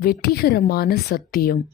வெற்றிகரமான சத்தியம்.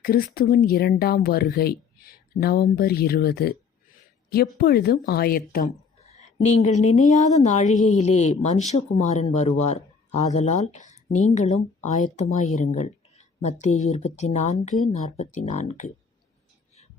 கிறிஸ்துவின் இரண்டாம் வருகை நவம்பர் இருபது. எப்பொழுதும் ஆயத்தம். நீங்கள் நினையாத நாழிகையிலே மனுஷகுமாரன் வருவார். ஆதலால் நீங்களும் ஆயத்தமாயிருங்கள். மத்திய இருபத்தி நான்கு நாற்பத்தி நான்கு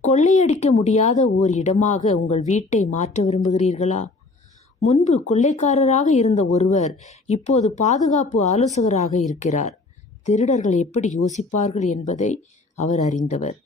கொள்ளையடிக்க முடியாத ஓர் இடமாக உங்கள் வீட்டை மாற்ற விரும்புகிறீர்களா? முன்பு கொள்ளைக்காரராக இருந்த ஒருவர் இப்போது பாதுகாப்பு ஆலோசகராக இருக்கிறார். திருடர்கள் எப்படி யோசிப்பார்கள் என்பதை அவர் அறிந்தவர்.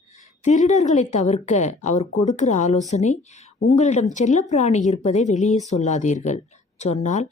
திருடர்களை தவிர்க்க அவர் கொடுக்கிற ஆலோசனை உங்களிடம் செல்லப்பிராணி இருப்பதை வெளியே சொல்லாதீர்கள். சொன்னால்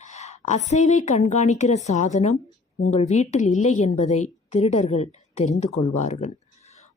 அசைவை கண்காணிக்கிற சாதனம் உங்கள் வீட்டில் இல்லை என்பதை திருடர்கள் தெரிந்து கொள்வார்கள்.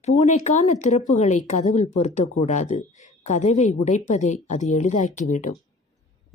பூனைக்கான திறப்புகளை கதவில் பொருத்தக்கூடாது. கதவை உடைப்பதை அது எளிதாக்கிவிடும்.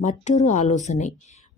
மற்றொரு ஆலோசனை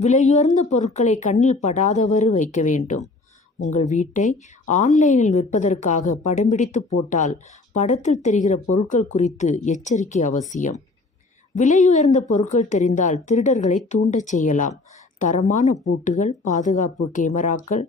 விலையுயர்ந்த பொருட்களை கண்ணில் படாதவாறு வைக்க வேண்டும். உங்கள் வீட்டை ஆன்லைனில் விற்பதற்காக படம் பிடித்து போட்டால் படத்தில் தெரிகிற பொருட்கள் குறித்து எச்சரிக்கை அவசியம். விலையுயர்ந்த பொருட்கள் தெரிந்தால் திருடர்களை தூண்டச் செய்யலாம். தரமான பூட்டுகள் பாதுகாப்பு கேமராக்கள்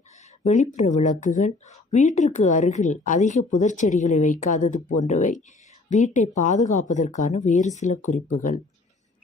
வெளிப்புற விளக்குகள் வீட்டிற்கு அருகில் அதிக புதர்ச்செடிகளை வைக்காதது போன்றவை வீட்டை பாதுகாப்பதற்கான வேறு சில குறிப்புகள்.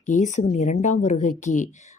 இயேசுவின் இரண்டாம் வருகைக்கு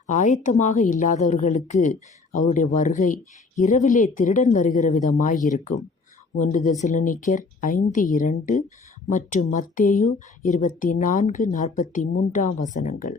ஆயத்தமாக இல்லாதவர்களுக்கு அவருடைய வருகை இரவிலே திருடன் வருகிற விதமாய் இருக்கும் ஒன்று தசலனிக்கர் ஐந்து இரண்டு மற்றும் மத்தேயு இருபத்தி நான்கு நாற்பத்தி மூன்றாம் வசனங்கள்.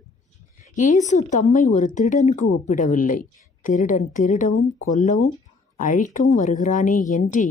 இயேசு தம்மை ஒரு திருடனுக்கு ஒப்பிடவில்லை. திருடன் திருடவும் கொல்லவும் அழிக்கவும் வருகிறானே என்று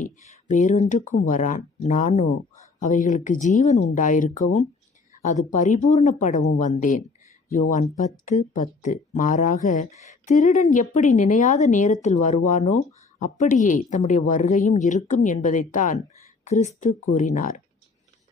வேறொன்றுக்கும் வரான். நானோ அவைகளுக்கு ஜீவன் உண்டாயிருக்கவும் அது பரிபூர்ணப்படவும் வந்தேன். யோவான் பத்து பத்து. மாறாக திருடன் எப்படி நினையாத நேரத்தில் வருவானோ அப்படியே தம்முடைய வருகையும் இருக்கும் என்பதைத்தான் கிறிஸ்து கூறினார்.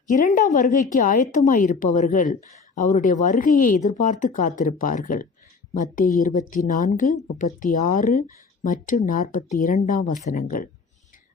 இரண்டாம் வருகைக்கு ஆயத்தமாயிருப்பவர்கள் அவருடைய வருகையை எதிர்பார்த்து காத்திருப்பார்கள். மத்திய இருபத்தி நான்கு முப்பத்தி ஆறு மற்றும் நாற்பத்தி இரண்டாம் வசனங்கள்.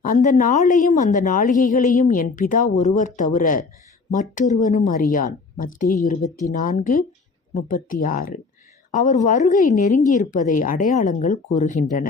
அந்த நாளையும் அந்த நாளிகைகளையும் என் பிதா ஒருவர் தவிர மற்றொருவனும் அறியான். மத்திய இருபத்தி நான்கு முப்பத்தி ஆறு அவர் வருகை நெருங்கியிருப்பதை அடையாளங்கள் கூறுகின்றன.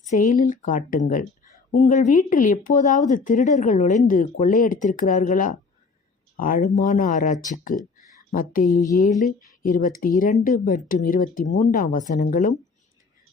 செயலில் காட்டுங்கள். உங்கள் வீட்டில் எப்போதாவது திருடர்கள் நுழைந்து கொள்ளையடித்திருக்கிறார்களா ஆழமான ஆராய்ச்சிக்கு. மத்தேயு ஏழு இருபத்தி இரண்டு மற்றும் இருபத்தி மூன்றாம் வசனங்களும்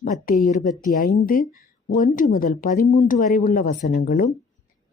மத்தேயு இருபத்தி ஐந்து ஒன்று முதல் பதிமூன்று வரை உள்ள வசனங்களும்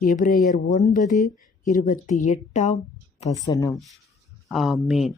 எபிரேயர் ஒன்பது இருபத்தி எட்டாம் வசனம். ஆமேன்.